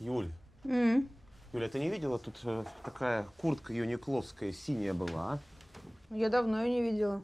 Юль, М, Юля, ты не видела, тут э, такая куртка юникловская синяя была, а? Я давно ее не видела.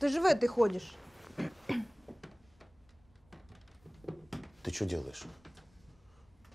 Ты же в этой ходишь. Ты что делаешь?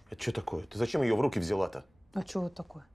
Это что такое? Ты зачем ее в руки взяла-то? А что вот такое?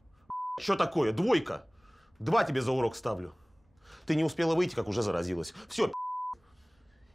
Что такое? Двойка! Два тебе за урок ставлю. Ты не успела выйти, как уже заразилась. Все,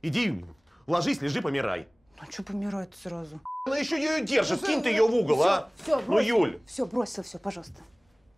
иди, ложись, лежи, помирай. А что помирает сразу? Она еще ее держит, скинь ты ее в угол, а? Все, Ну, Юль! Все, бросил, все, пожалуйста.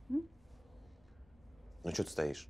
Ну что ты стоишь?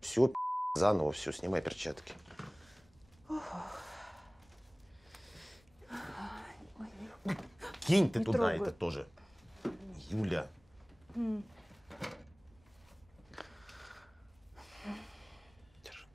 Все, заново, все, снимай перчатки. Кинь ты Не туда трогай. это тоже. Юля. Держи.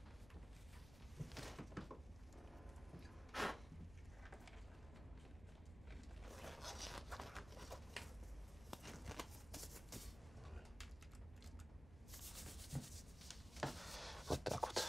Вот так вот.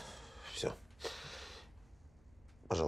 Все.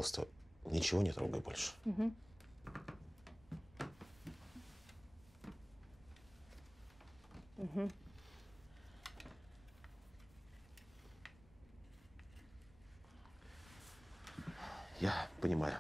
Пожалуйста, ничего не трогай больше. Я понимаю.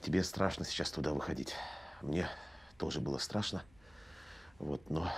Тебе страшно сейчас туда выходить. Мне тоже было страшно. Вот, но,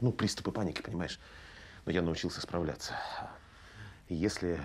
ну, приступы паники, понимаешь. Но я научился справляться. Если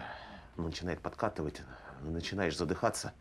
ну, начинает подкатывать, начинаешь задыхаться,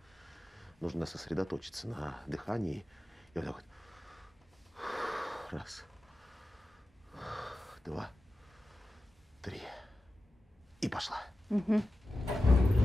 нужно сосредоточиться на дыхании. И вот так вот. Раз. Два. Три. И пошла. Юль,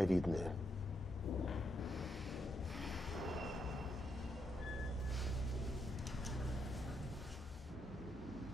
ковидные.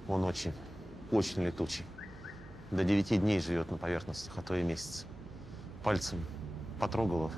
Он очень, очень летучий. До девяти дней живет на поверхностях, а то и месяц. Пальцем потрогала,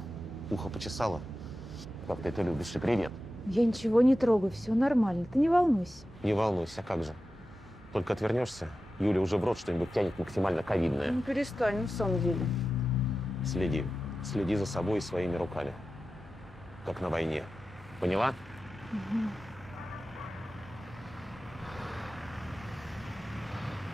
ухо почесала. Как ты это любишь, и привет. Я ничего не трогаю, все нормально, ты не волнуйся. Не волнуйся, как же. Только отвернешься, Юля уже в рот что-нибудь тянет максимально ковидное. ну перестань, в самом деле. Следи. Следи за собой и своими руками. Как на войне. Поняла?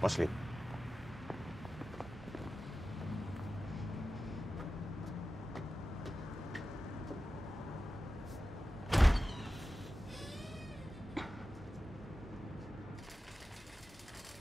Пошли.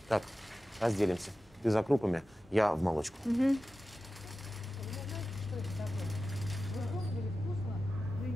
Так, разделимся. Ты за крупами, я в молочку.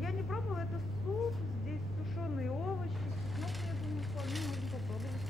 Я не пробовала, это суп, здесь сушеные овощи, чеснок, я думаю, вполне можно попробовать.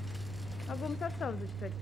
Могу вам состав зачитать.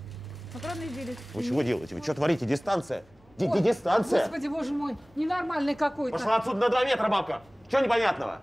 Макаронные изделия. Вы чего делаете? Вы что творите? Дистанция! Ди- ди- дистанция! Господи, боже мой, ненормальный какой-то. Пошла отсюда на два метра, бабка! Чего непонятного?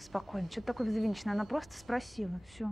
Спокойно, что такое взвинченное? Она просто спросила, все.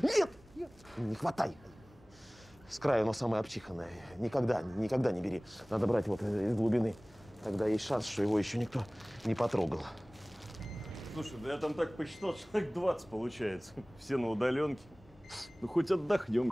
Нет! Не хватай! С краю оно самое обчиханное. Никогда, никогда не бери. Надо брать вот из глубины. Тогда есть шанс, что его еще никто не потрогал. Слушай, да я там так посчитал, человек 20 получается. Все на удаленке. Ну хоть отдохнем.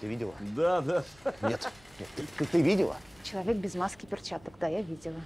Ты видела? Да, да. Нет. Нет. Ты, ты- ты видела? Человек без маски и перчаток, да, я видела.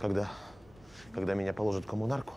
Когда, когда меня положат в коммунарку,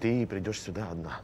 ты придешь сюда одна.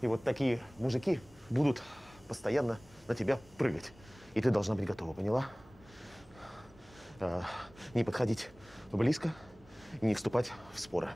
И вот такие мужики будут постоянно на тебя прыгать. И ты должна быть готова, поняла? А, не подходить близко, не вступать в споры.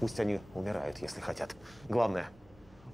Пусть они умирают, если хотят. Главное,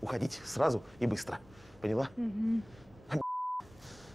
уходить сразу и быстро. Поняла?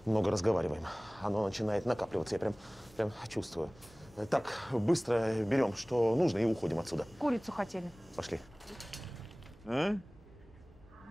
Много разговариваем. Оно начинает накапливаться. Я прям, прям чувствую. Так, быстро берем, что нужно, и уходим отсюда. Курицу хотели. Пошли. А?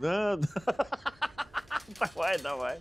Да, да. Давай, давай.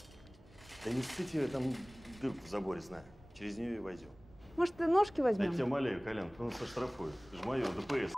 Да не сыти, я там дырку в заборе знаю. Через нее и войдем. Может, ты ножки Я возьмем? тебя умоляю, Колян, кто нас оштрафует? Это же мое ДПС.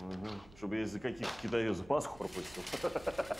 Мгм. Чтобы я из-за каких-то китаёзов пасху пропустил.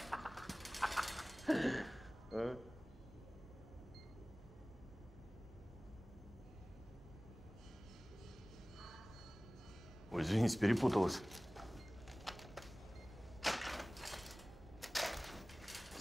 А? Ой, извините, перепуталась.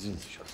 Извините, сейчас.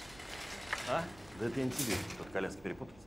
А? Да это я не тебе, от коляски перепутался.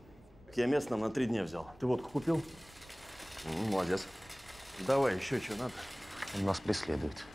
Я место нам на три дня взял. Ты водку купил? М, молодец. Давай, еще что надо. Он нас преследует.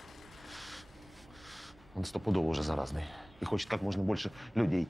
Он стопудово уже заразный. И хочет как можно больше людей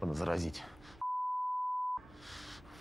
заразить.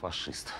Фашист.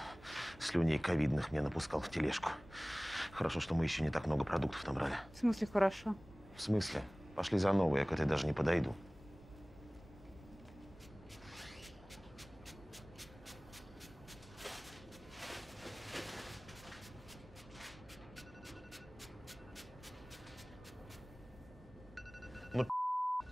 Слюней ковидных мне напускал в тележку. Хорошо, что мы еще не так много продуктов набрали. В смысле хорошо? В смысле? Пошли за новые, я к этой даже не подойду.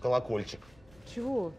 Колокольчик. Чего?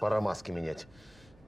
Пора маски менять.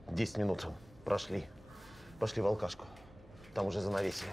Десять минут прошли. Пошли в алкашку. Там уже занавесили.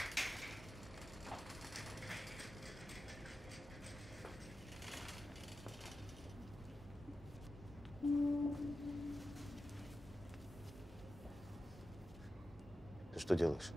Ты что делаешь?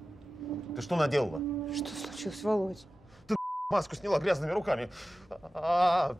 Ты что наделала? Что случилось, Володь? Маску сняла грязными руками. А,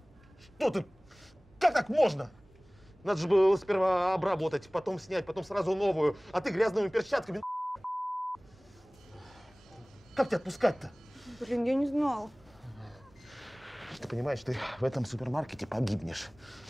что ты? Как так можно? Надо же было сперва обработать, потом снять, потом сразу новую. А ты грязными перчатками. Как тебя отпускать-то? Блин, я не знала. Ты понимаешь, ты в этом супермаркете погибнешь.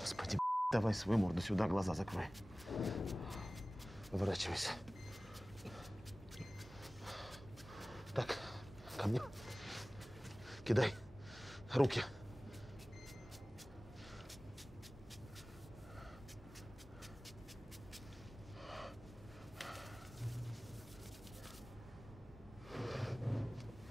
Господи, давай свою морду сюда, глаза закрой. Выворачивайся. Так, ко мне. Кидай руки.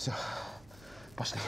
Все, пошли.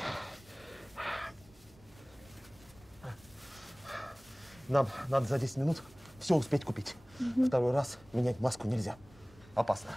Нам надо за 10 минут все успеть купить. Второй раз менять маску нельзя. Опасно.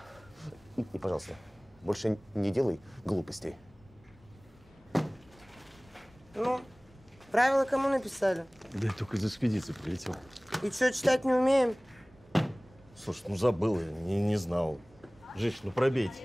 И, и, пожалуйста, больше не делай глупостей. Ну, правила кому написали? Да я только из экспедиции прилетел. И что, читать не умеем? Слушай, ну забыл я, не, не знал. Женщина, ну пробейте.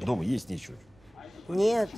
Дома есть нечего. Нет.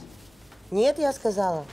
Нет, я сказала.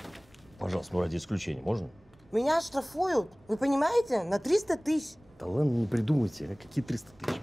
Пожалуйста, ну ради исключения, можно? Меня штрафуют, вы понимаете, на 300 тысяч. Да ладно, не придумайте, а какие 300 тысяч?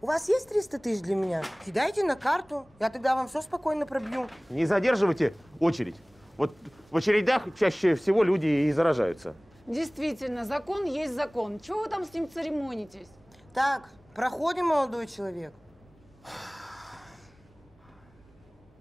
У вас есть 300 тысяч для меня? Кидайте на карту, я тогда вам все спокойно пробью. Не задерживайте очередь. Вот в очередях чаще всего люди и заражаются. Действительно, закон есть закон. Чего вы там с ним церемонитесь? Так, проходим, молодой человек.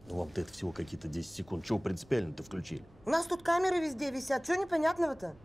Ну вам-то это всего какие-то 10 секунд. Чего принципиально-то включили? У нас тут камеры везде висят, что непонятного-то?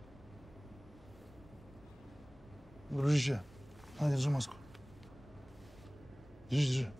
Дружище, на, держи маску. Держи, держи.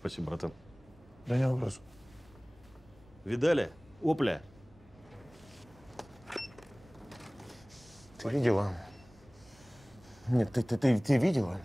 Спасибо, братан. Да не вопрос. Видали? Опля. Ты видела? Нет, ты, ты, ты, ты видела?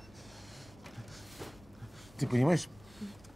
Ты понимаешь,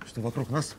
что вокруг нас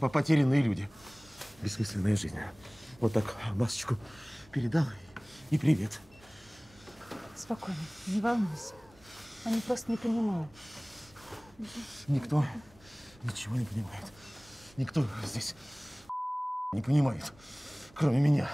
по- потерянные люди. Бессмысленная жизнь. Вот так масочку передал и привет. Спокойно, не волнуйся. Они просто не понимают. Никто ничего не понимает. Никто здесь не понимает, кроме меня.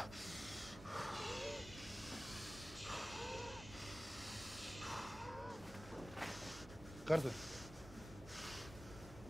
Карта?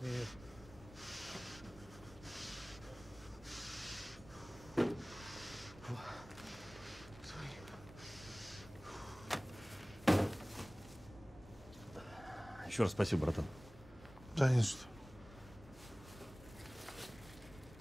Нет. Еще раз спасибо, братан. Да не что.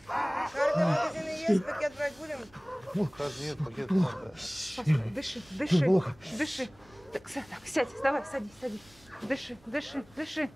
Шарик, магазин есть, пакет брать будем? Карты нет, пакет карты. Постой, дыши, дыши, дыши. Так, так, сядь, давай, садись, садись. Дыши, дыши, дыши.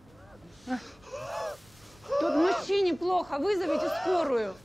Тут мужчине плохо, вызовите скорую.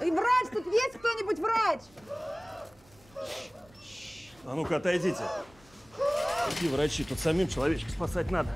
И врач, тут есть кто-нибудь врач? А ну-ка, отойдите. Какие врачи? Тут самим человечка спасать надо.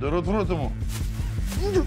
Да рот в рот ему. Нет,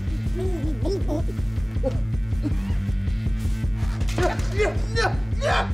нет, нет!